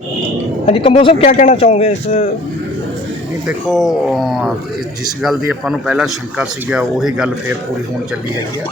ਹਾਂਜੀ ਕੰਬੋ ਸਾਹਿਬ ਕੀ ਕਹਿਣਾ ਚਾਹੋਗੇ ਇਸ ਨਹੀਂ ਦੇਖੋ ਅਹ, ਜਿਸ ਗੱਲ ਦੀ ਆਪਾਂ ਨੂੰ ਪਹਿਲਾਂ ਸ਼ੰਕਾ ਸੀਗਾ ਉਹੀ ਗੱਲ ਫੇਰ ਪੂਰੀ ਹੋਣ ਚੱਲੀ ਹੈਗੀ ਆ।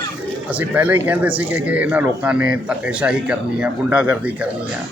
ਅਸੀਂ ਪਹਿਲਾਂ ਹੀ ਕਹਿੰਦੇ ਸੀਗੇ ਕਿ ਇਹਨਾਂ ਲੋਕਾਂ ਨੇ ਧੱਕੇਸ਼ਾਹੀ ਕਰਨੀ ਆ ਗੁੰਡਾਗਰਦੀ ਕਰਨੀ ਆ।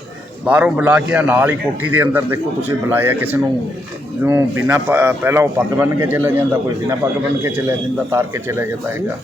ਬਾਹਰੋਂ ਬੁਲਾ ਕੇ ਆ ਨਾਲ ਹੀ ਕੋਠੀ ਦੇ ਅੰਦਰ ਦੇਖੋ ਤੁਸੀਂ ਬੁਲਾਇਆ ਕਿਸੇ ਨੂੰ ਨੂੰ ਬਿਨਾ ਪਹਿਲਾਂ ਉਹ ਪੱਗ ਬੰਨ੍ਹ ਕੇ ਚਲਾ ਜਾਂਦਾ ਕੋਈ ਬਿਨਾ ਪੱਗ ਬੰਨ੍ਹ ਕੇ ਚਲਾ ਜਾਂਦਾ ਤਾਰ ਕੇ ਚਲਾ ਜਾਂਦਾ ਹੈਗਾ।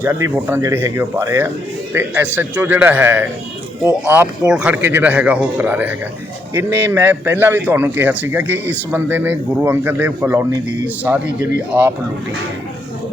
ਜਾਲੀ ਵੋਟਾਂ ਜਿਹੜੇ ਹੈਗੇ ਉਹ ਪਾ ਰਹੇ ਆ। ਤੇ ਐਸਐਚਓ ਜਿਹੜਾ ਹੈ ਉਹ ਆਪ ਕੋਲ ਖੜ ਕੇ ਜਿਹੜਾ ਹੈਗਾ ਉਹ ਕਰਾ ਰਿਹਾ ਹੈਗਾ। ਇਹਨੇ ਮੈਂ ਪਹਿਲਾਂ ਵੀ ਤੁਹਾਨੂੰ ਕਿਹਾ ਸੀਗਾ ਕਿ ਇਸ ਬੰਦੇ ਨੇ ਗੁਰੂ ਅੰਗਦ ਦੇਵ ਕਲੋਨੀ ਦੀ ਸਾਰੀ ਜਿਹੜੀ ਆਪ ਲੁੱਟੀ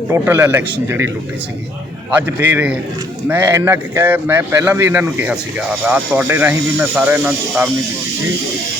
ਟੋਟਲ ਇਲੈਕਸ਼ਨ ਜਿਹੜੀ ਲੁੱਟੀ ਸੀਗੀ। ਅੱਜ ਫੇਰ ਇਹ, ਮੈਂ ਇੰਨਾ ਕੁ ਕਹਿ, ਮੈਂ ਪਹਿਲਾਂ ਵੀ ਇਹਨਾਂ ਨੂੰ ਕਿਹਾ ਸੀਗਾ, ਰਾਤ ਤੁਹਾਡੇ ਰਾਹੀਂ ਵੀ ਮੈਂ ਸਾਰਿਆਂ ਨੂੰ ਚੇਤਾਵਨੀ ਦਿੱਤੀ ਸੀ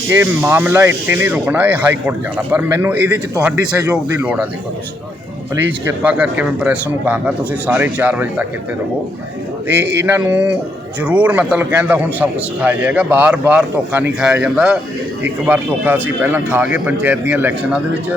ਕਿ ਮਾਮਲਾ ਇੱਥੇ ਨਹੀਂ ਰੁਕਣਾ, ਇਹ ਹਾਈ ਕੋਰਟ ਜਾਣਾ। ਪਰ ਮੈਨੂੰ ਇਹਦੇ 'ਚ ਤੁਹਾਡੀ ਸਹਿਯੋਗ ਦੀ ਲੋੜ ਆ, ਦੇਖੋ ਤੁਸੀਂ। ਪਲੀਜ਼ ਕਿਰਪਾ ਕਰਕੇ ਮੈਂ ਪ੍ਰੈਸ ਨੂੰ ਕਹਾਂਗਾ, ਤੁਸੀਂ ਸਾਰੇ 4 ਵਜੇ ਤੱਕ ਇੱਥੇ ਰਹੋ। ਤੇ ਇਹਨਾਂ ਨੂੰ ਜ਼ਰੂਰ ਮਤਲਬ ਕਹਿੰਦਾ ਹੁਣ ਸਭ ਕੁਝ ਸਿਖਾਇਆ ਜਾਏਗਾ। ਬਾਰ-ਬਾਰ ਧੋਖਾ ਨਹੀਂ ਖਾਇਆ ਜਾਂਦਾ। ਇੱਕ ਵਾਰ ਧੋਖਾ ਅਸੀਂ ਪਹਿਲਾਂ ਖਾ ਗਏ ਪੰਚਾਇਤ ਦੀਆਂ ਇਲੈਕਸ਼ਨਾਂ ਦੇ ਵਿੱਚ।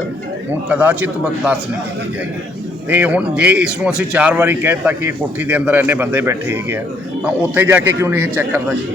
ਹੁਣ ਕਦਾਚਿਤ ਬਰਦਾਸ਼ਤ ਨਹੀਂ ਕੀਤੀ ਜਾਏਗੀ। ਤੇ ਹੁਣ ਜੇ ਇਸ ਨੂੰ ਅਸੀਂ ਚਾਰ ਵਾਰੀ ਕਹਿਤਾ ਕਿ ਇਹ ਕੋਠੀ ਦੇ ਅੰਦਰ ਇੰਨੇ ਬੰਦੇ ਬੈਠੇ ਹੈਗੇ ਆ, ਤਾਂ ਉੱਥੇ ਜਾ ਕੇ ਕਿਉਂ ਨਹੀਂ ਇਹ ਚੈੱਕ ਕਰਦਾ ਜੀ?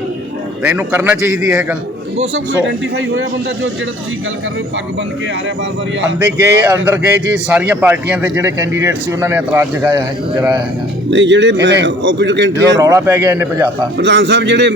ਤਾਂ ਇਹਨੂੰ ਕਰਨਾ ਚਾਹੀਦੀ ਹੈ ਇਹ ਗੱਲ। ਉਹ ਸਭ ਕੋਈ ਆਇਡੈਂਟੀਫਾਈ ਹੋਇਆ ਬੰਦਾ ਜੋ ਜਿਹੜਾ ਤੁਸੀਂ ਗੱਲ ਕਰ ਰਹੇ ਹੋ ਪੱਗ ਬੰਨ ਕੇ ਆ ਰਿਹਾ ਬਾਰ-ਬਾਰ ਜਾਂ ਅੰਦਰ ਗਏ ਅੰਦਰ ਗਏ ਜੀ ਸਾਰੀਆਂ ਪਾਰਟੀਆਂ ਦੇ ਜਿਹੜੇ ਕੈਂਡੀਡੇਟ ਸੀ ਉਹਨਾਂ ਨੇ ਇਤਰਾਜ਼ ਜਗਾਇਆ ਹੈ ਜਰਾਇਆ ਹੈਗਾ। ਨਹੀਂ ਜਿਹੜੇ ਆਪੋਜ਼ਿਟ ਜਦੋਂ ਕੰਟਰੀ ਰੌਲਾ ਪੈ ਗਿਆ ਇਹਨੇ ਭਜਾਤਾ। ਪ੍ਰਧਾਨ ਸਾਹਿਬ ਜਿਹੜੇ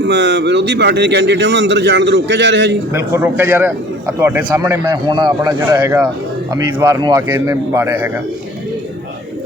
ਵਿਰੋਧੀ ਪਾਰਟੀ ਦੇ ਕੈਂਡੀਡੇਟ ਉਹਨਾਂ ਅੰਦਰ ਜਾਣ ਤੋਂ ਰੋਕਿਆ ਜਾ ਰਿਹਾ ਜੀ? ਬਿਲਕੁਲ ਰੋਕਿਆ ਜਾ ਰਿਹਾ। ਆ ਤੁਹਾਡੇ ਸਾਹਮਣੇ ਮੈਂ ਹੁਣ ਆਪਣਾ ਜਿਹੜਾ ਹੈਗਾ ਉਮੀਦਵਾਰ ਨੂੰ ਆ ਕੇ ਇਹਨੇ ਬਾੜਿਆ ਹੈਗਾ।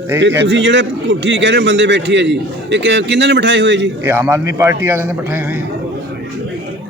ਤੇ ਤੁਸੀਂ ਜਿਹੜੇ ਕੋਠੀ ਕਹਿ ਰਹੇ ਹੋ ਬੰਦੇ ਬੈਠੇ ਆ ਜੀ ਇਹ ਕਿਹਨਾਂ ਨੇ ਬਿਠਾਏ ਹੋਏ ਜੀ? ਇਹ ਆਮ ਆਦਮੀ ਪਾਰਟੀ ਵਾਲਿਆਂ ਨੇ ਬਿਠਾਏ ਹੋਏ ਆ।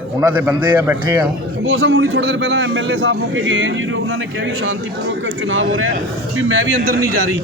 ਉਹਨਾਂ ਦੇ ਬੰਦੇ ਆ ਬੈਠੇ ਆ। ਸਭ ਹੁਣੀ ਥੋੜੀ ਦੇਰ ਪਹਿਲਾਂ ਐਮਐਲਏ ਸਾਹਿਬ ਹੋ ਕੇ ਗਏ ਹੈ ਜੀ ਉਹਨਾਂ ਨੇ ਕਿਹਾ ਵੀ ਸ਼ਾਂਤੀਪੂਰਵਕ ਚੁਣਾਵ ਹੋ ਰਿਹਾ ਹੈ, ਵੀ ਮੈਂ ਵੀ ਅੰਦਰ ਨਹੀਂ ਜਾ ਰਹੀ।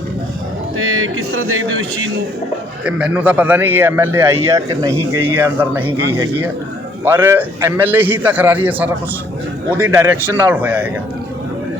ਤੇ ਕਿਸ ਤਰ੍ਹਾਂ ਦੇਖਦੇ ਹੋ ਇਸ ਚੀਜ਼ ਨੂੰ? ਤੇ ਮੈਨੂੰ ਤਾਂ ਪਤਾ ਨਹੀਂ ਇਹ ਐਮਐਲਏ ਆਈ ਆ ਕਿ ਨਹੀਂ ਗਈ ਆ ਅੰਦਰ ਨਹੀਂ ਗਈ ਹੈਗੀ ਆ। ਪਰ ਐਮਐਲਏ ਹੀ ਤਾਂ ਕਰਾ ਰਹੀ ਹੈ ਸਾਰਾ ਕੁਝ ਉਹਦੀ ਡਾਇਰੈਕਸ਼ਨ ਨਾਲ ਹੋਇਆ ਹੈਗਾ।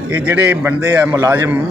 ਇਹ ਜਿਹੜੇ ਬੰਦੇ ਆ ਮੁਲਾਜ਼ਮ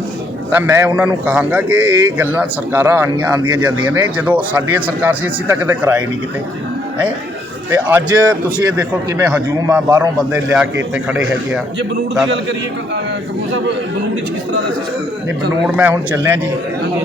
ਤਾਂ ਮੈਂ ਉਹਨਾਂ ਨੂੰ ਕਹਾਂਗਾ ਕਿ ਇਹ ਗੱਲਾਂ ਸਰਕਾਰਾਂ ਆਉਂਦੀਆਂ ਆਉਂਦੀਆਂ ਜਾਂਦੀਆਂ ਨੇ। ਜਦੋਂ ਸਾਡੀ ਸਰਕਾਰ ਸੀ ਅਸੀਂ ਤਾਂ ਕਦੇ ਕਰਾਏ ਨਹੀਂ ਕਿਤੇ। ਹੈ? ਤੇ ਅੱਜ ਤੁਸੀਂ ਇਹ ਦੇਖੋ ਕਿਵੇਂ ਹਜੂਮ ਆ ਬਾਹਰੋਂ ਬੰਦੇ ਲਿਆ ਕੇ ਇੱਥੇ ਖੜੇ ਹੈਗੇ ਆ। ਜੇ ਬਨੂੜ ਦੀ ਗੱਲ ਕਰੀਏ ਕਪੂਰ ਸਾਹਿਬ ਬਨੂੜ ਵਿੱਚ ਕਿਸ ਤਰ੍ਹਾਂ ਦਾ ਸਿਸਟਮ ਨਹੀਂ ਬਨੂੜ ਮੈਂ ਹੁਣ ਚੱਲਿਆ ਜੀ।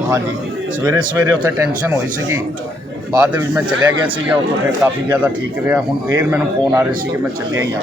ਹਾਂਜੀ। ਸਵੇਰੇ ਸਵੇਰੇ ਉੱਥੇ ਟੈਨਸ਼ਨ ਹੋਈ ਸੀਗੀ। ਬਾਅਦ ਦੇ ਵਿੱਚ ਮੈਂ ਚਲਿਆ ਗਿਆ ਸੀਗਾ ਉੱਥੋਂ ਫਿਰ ਕਾਫੀ ਜ਼ਿਆਦਾ ਠੀਕ ਰਿਹਾ। ਹੁਣ ਫੇਰ ਮੈਨੂੰ ਫੋਨ ਆ ਰਹੇ ਸੀ ਕਿ ਮੈਂ ਚੱਲਿਆ ਹੀ ਆ।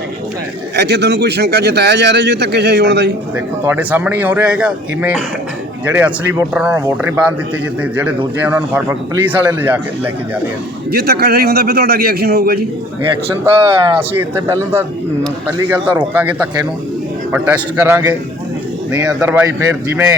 ਇੱਥੇ ਤੁਹਾਨੂੰ ਕੋਈ ਸ਼ੰਕਾ ਜਤਾਇਆ ਜਾ ਰਿਹਾ ਜੀ ਧੱਕੇਸ਼ਾਹੀ ਹੋਣ ਦਾ ਜੀ? ਦੇਖੋ ਤੁਹਾਡੇ ਸਾਹਮਣੇ ਹੀ ਹੋ ਰਿਹਾ ਹੈਗਾ। ਕਿਵੇਂ ਜਿਹੜੇ ਅਸਲੀ ਵੋਟਰ ਉਹਨਾਂ ਨੂੰ ਵੋਟ ਨਹੀਂ ਪਾਉਣ ਦਿੱਤੇ ਜਿੱਤੇ ਜਿਹੜੇ ਦੂਜੇ ਉਹਨਾਂ ਨੂੰ ਫੜ ਫੜ ਪੁਲਿਸ ਵਾਲੇ ਲਿਜਾ ਕੇ ਲੈ ਕੇ ਜਾ ਰਹੇ ਆ। ਜੇ ਧੱਕਾਸ਼ਾਹੀ ਹੁੰਦਾ ਫਿਰ ਤੁਹਾਡਾ ਕੀ ਐਕਸ਼ਨ ਹੋਊਗਾ ਜੀ? ਇਹ ਐਕਸ਼ਨ ਤਾਂ ਅਸੀਂ ਇੱਥੇ ਪਹਿਲਾਂ ਤਾਂ ਪਹਿਲੀ ਗੱਲ ਤਾਂ ਰੋਕਾਂਗੇ ਧੱਕੇ ਨੂੰ ਪ੍ਰੋਟੈਸਟ ਕਰਾਂਗੇ। ਨਹੀਂ ਅਦਰਵਾਈਜ਼ ਫਿਰ ਜਿਵੇਂ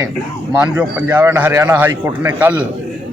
ਮਾਨਯੋਗ Punjab and Haryana high court ਨੇ ਕੱਲ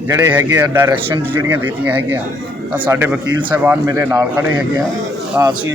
ਜਿਹੜੇ ਹੈਗੇ ਆ ਡਾਇਰੈਕਸ਼ਨ ਜਿਹੜੀਆਂ ਦਿੱਤੀਆਂ ਹੈਗੀਆਂ ਤਾਂ ਸਾਡੇ ਵਕੀਲ ਸਾਹਿਬਾਨ ਮੇਰੇ ਨਾਲ ਖੜੇ ਹੈਗੇ ਆ ਤਾਂ ਅਸੀਂ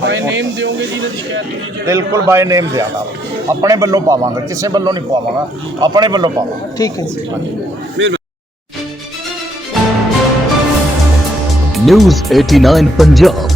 ਬਾਈ ਨੇਮ ਦਿਓਗੇ ਜੀ ਦੀ ਸ਼ਿਕਾਇਤ ਬਿਲਕੁਲ ਬਾਈ ਨੇਮ ਦਿਆਂਗਾ ਆਪਣੇ ਵੱਲੋਂ ਪਾਵਾਂਗਾ ਕਿਸੇ ਵੱਲੋਂ ਨਹੀਂ ਪਾਵਾਂਗਾ ਆਪਣੇ ਵੱਲੋਂ ਪਾਵਾਂਗਾ। ਠੀਕ ਹੈ ਨਿਊਜ਼ 89 ਪੰਜਾਬ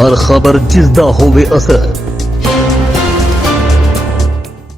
ਹਰ ਖਬਰ ਜਿਸ ਦਾ ਹੋਵੇ ਅਸਰ।